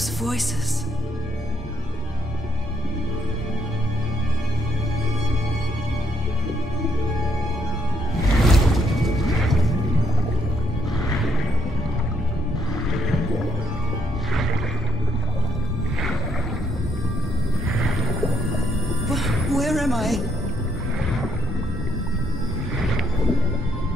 those voices?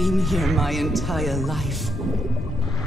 Been here my entire life.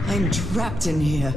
I'm trapped in here.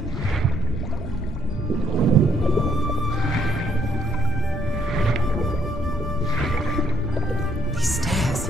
These stairs.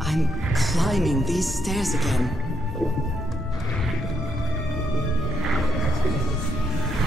I'm climbing these stairs again.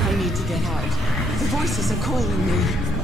I need to get out. The voices are calling me.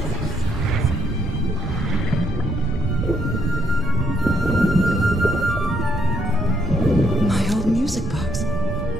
Music box.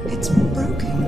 It's broken.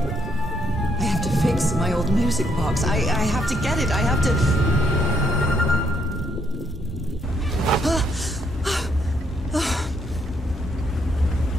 I have to fix my old music box. I, I have to get it. I have to.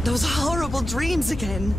Those horrible dreams again.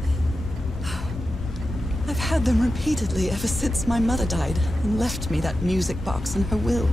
I've had them repeatedly ever since my mother died and left me that music box in her will.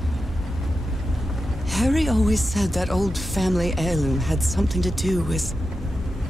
Harry always said that old family heirloom had something to do with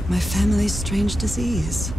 my family's strange disease.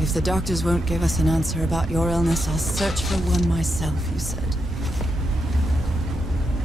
If the doctors won't give us an answer about your illness, I'll search for one myself, you said.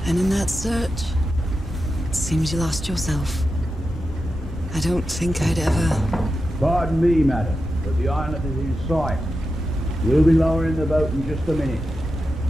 And in that search, it seems you lost yourself. I don't think I'd ever. Pardon me, madam, but the island is in sight. We'll be lowering the boat in just a minute.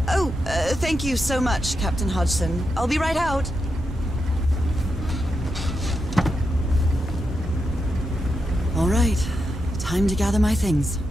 Oh, uh, thank you so much, Captain Hodgson. I'll be right out. All right, time to gather my things.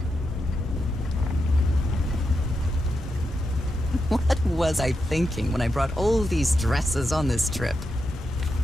What was I thinking when I brought all these dresses on this trip?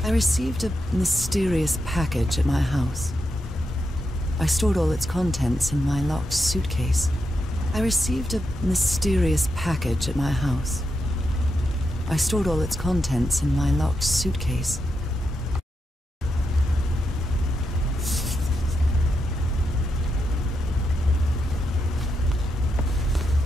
I received a mysterious package at my house. I stored all its contents in my locked suitcase. I received a mysterious package at my house. I stored all its contents in my locked suitcase.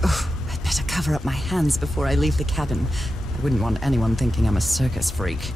Ugh, I'd better cover up my hands before I leave the cabin. I wouldn't want anyone thinking I'm a circus freak.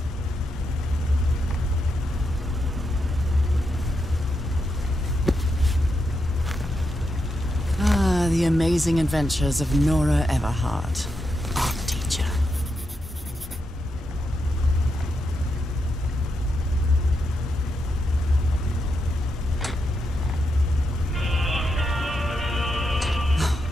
Ah, the amazing adventures of Nora Everhart, art teacher.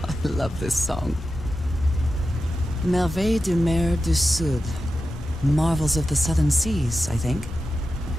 I love this song. Merveilles de mer du Sud. Marvels of the Southern Seas, I think.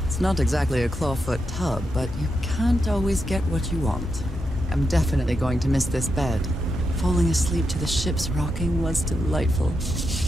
It's not exactly a clawfoot tub, but you can't always get what you want. I'm definitely going to miss this bed. Falling asleep to the ship's rocking was delightful.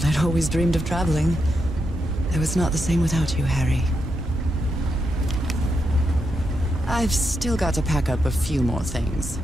I'd always dreamed of traveling. It was not the same without you, Harry. I've still got to pack up a few more things.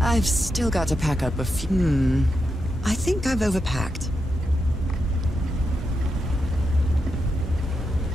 I've still got to pack up a few. Hmm. I think I've overpacked.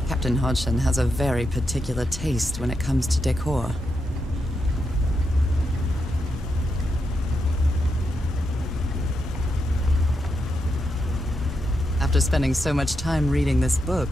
Captain Hodgson has a very particular taste when it comes to decor. After spending so much time reading this book,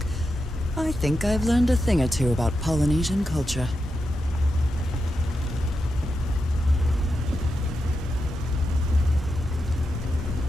I think I've learned a thing or two about Polynesian culture.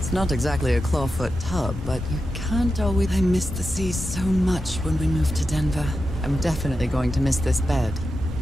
It's not exactly a clawfoot tub, but you can't always... I miss the sea so much when we moved to Denver. I'm definitely going to miss this bed.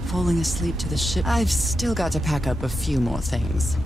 Falling asleep to the ship... I've still got to pack up a few more things.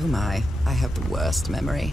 Oh my, I have the worst memory.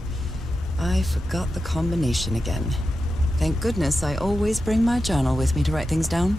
I forgot the combination again. Thank goodness I always bring my journal with me to write things down.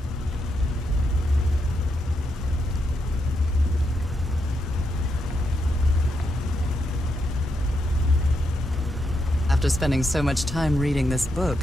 After spending so much time reading this book,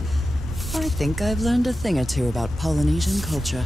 I think I've learned a thing or two about Polynesian culture.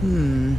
Hmm.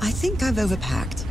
I think I've overpacked.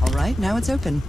All right, now it's open.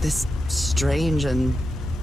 This strange and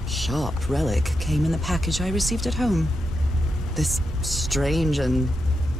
sharp relic came in the package I received at home. This strange and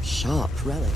sharp relic.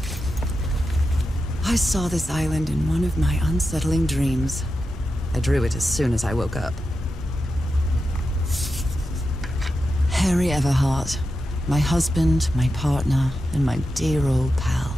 I saw this island in one of my unsettling dreams. I drew it as soon as I woke up. Harry Everhart, my husband, my partner, and my dear old pal.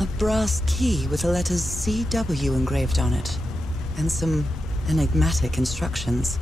A brass key with the letters CW engraved on it, and some enigmatic instructions.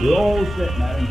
You're all set, madam.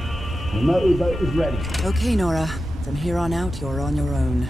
The motorboat is ready. Okay, Nora. From here on out, you're on your own.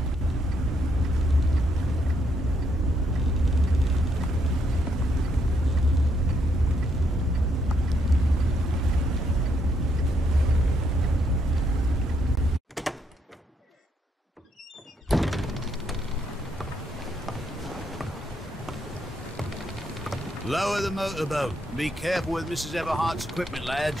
Lower the motorboat. Be careful with Mrs. Everhart's equipment, lads.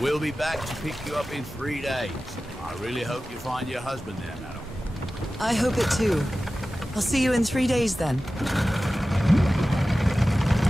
We'll be back to pick you up in three days. I really hope you find your husband there, madam. I hope it too. I'll see you in three days then.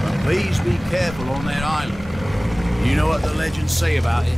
But please be careful on that island. You know what the legends say about it.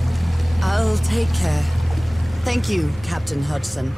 I'll take care. Thank you, Captain Hudson.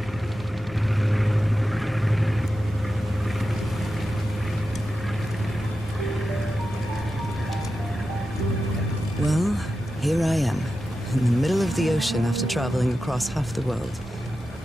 Well, here I am. in the middle of the ocean after traveling across half the world.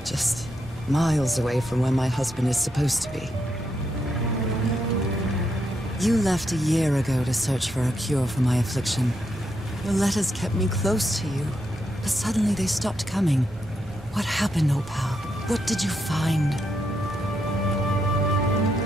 Just miles away from where my husband is supposed to be. You left a year ago to search for a cure for my affliction. Your letters kept me close to you, but suddenly they stopped coming. What happened, old pal? What did you find?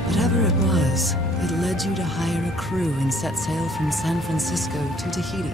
Whatever it was, it led you to hire a crew and set sail from San Francisco to Tahiti.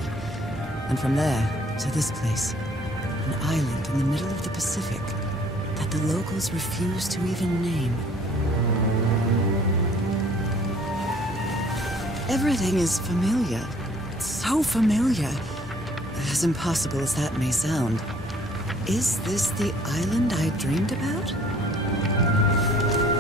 And from there to this place, an island in the middle of the Pacific that the locals refuse to even name. Everything is familiar. So familiar. As impossible as that may sound. Is this the island I dreamed about?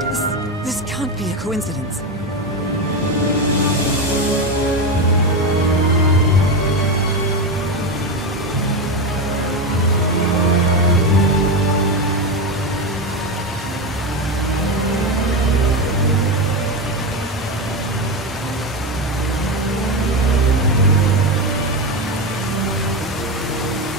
This, this can't be a coincidence.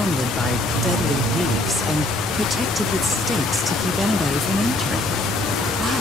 Surrounded by deadly reefs and protected with stakes to keep anybody from entering. Why?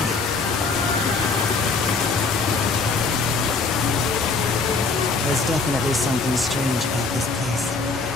There's definitely something strange about this place.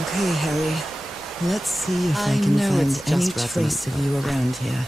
Okay, Harry. Let's see if I, I can find any trace of you around here.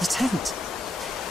The tent.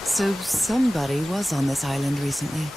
So somebody was on this island recently.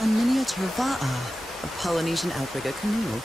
A miniature va'a, a Polynesian outrigger canoe.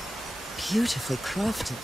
Beautifully crafted.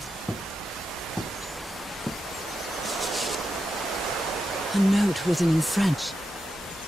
A note written in French.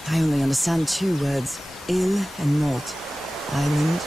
I only understand two words. Ill and mort. Island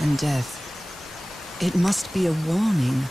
and death. It must be a warning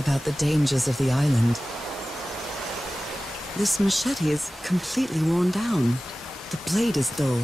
about the dangers of the island. This machete is completely worn down. The blade is dull.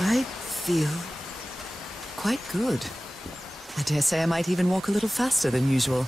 I feel good. I dare say I might even walk a little faster than usual.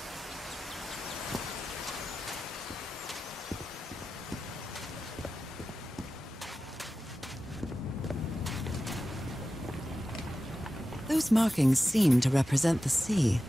Those markings seem to represent the sea.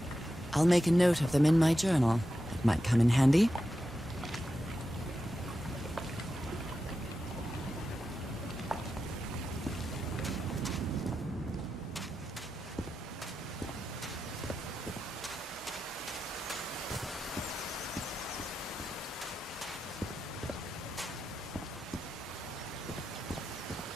I'll make a note of them in my journal. It might come in handy.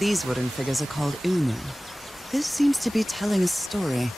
These wooden figures are called Unu. This seems to be telling a story.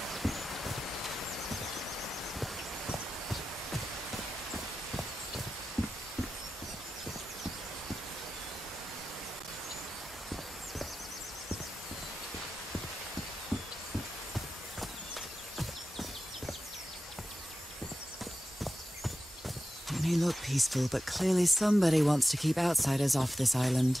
It may look peaceful, but clearly somebody wants to keep outsiders off this island.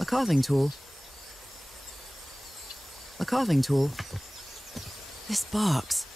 A carving tool. A carving tool. This box.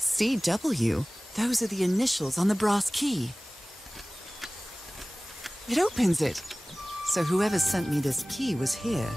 CW. Those are the initials on the brass key. It opens it. So whoever sent me this key was here.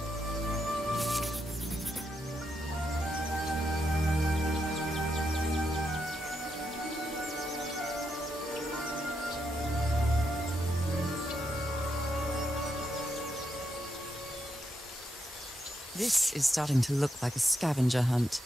Is starting to look like a scavenger hunt.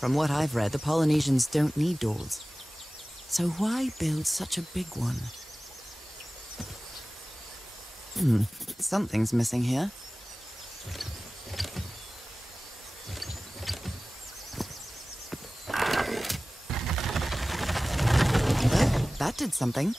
From what I've read, the Polynesians don't need doors. So why build such a big one? Hmm, something's missing here. Something.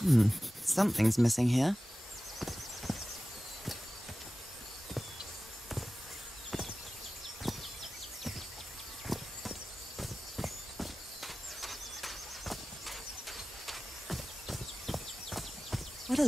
Hmm, something's missing here.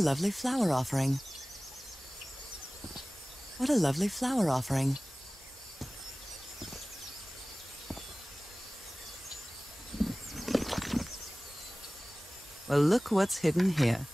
Lovely flower offering. What a lovely flower offering. Well, look what's hidden here.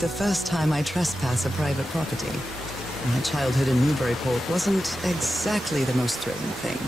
The first time I trespass a private property. My childhood in Newburyport wasn't exactly the most thrilling thing.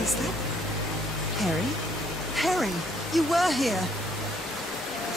Is that Harry? Harry, you were here.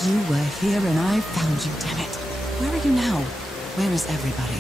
You were here and I found you, damn it. Where are you now? Where is everybody?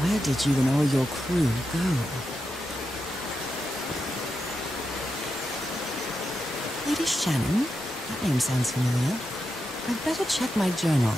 Where did you and all your crew go? Lady Shannon? That name sounds familiar. I'd better check my journal.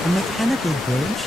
A mechanical bridge?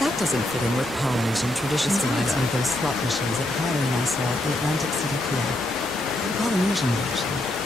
That doesn't fit in with Polynesian traditions reminds me of those slot machines that Harry and I saw at the Atlantic City Pier. The Polynesian version.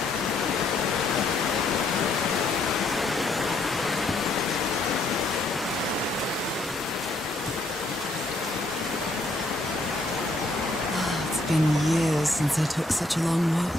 Been years since I took such a long walk.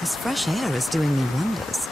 This fresh air is doing me wonders.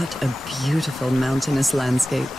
What a beautiful mountainous landscape.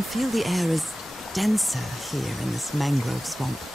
Can feel the air is denser here in this mangrove swamp.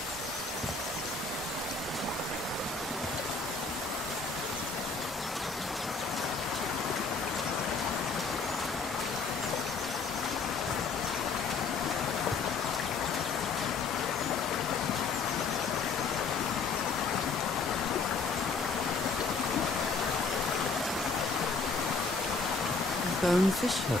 Hook.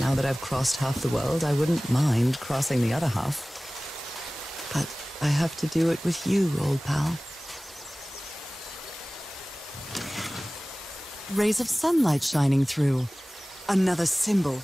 Now that I've crossed half the world, I wouldn't mind crossing the other half. But I have to do it with you, old pal. Rays of sunlight shining through. Another symbol.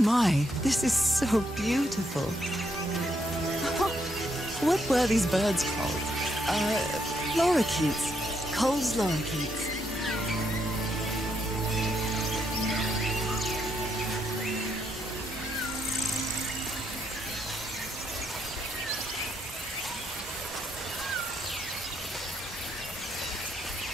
My, this is so beautiful. what were these birds called? Uh, lorikeets. Kuhl's lorikeets.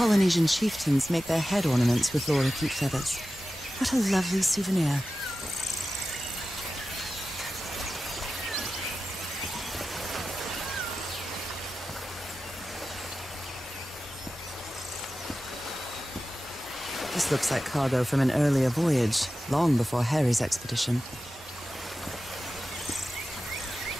Polynesian chieftains make their head ornaments with lorikeet feathers. What a lovely souvenir. This looks like cargo from an earlier voyage, long before Harry's expedition.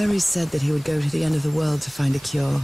Harry said that he would go to the end of the world to find a cure.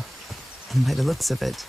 And by the looks of it,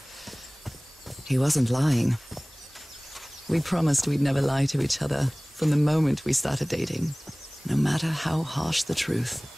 he wasn't lying. We promised we'd never lie to each other from the moment we started dating, no matter how harsh the truth.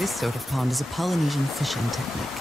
This sort of pond is a Polynesian fishing technique.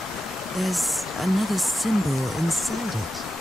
There's another symbol inside it.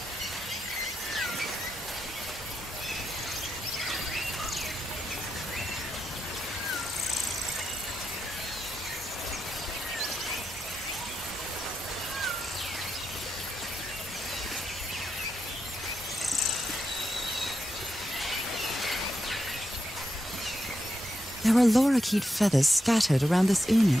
There are lorikeet feathers scattered around this unu.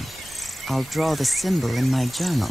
I'll draw the symbol in my journal.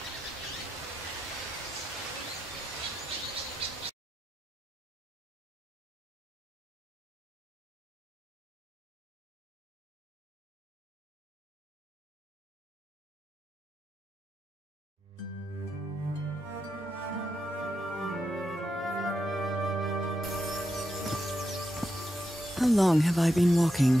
How long have I been walking?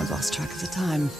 I've lost track of the time.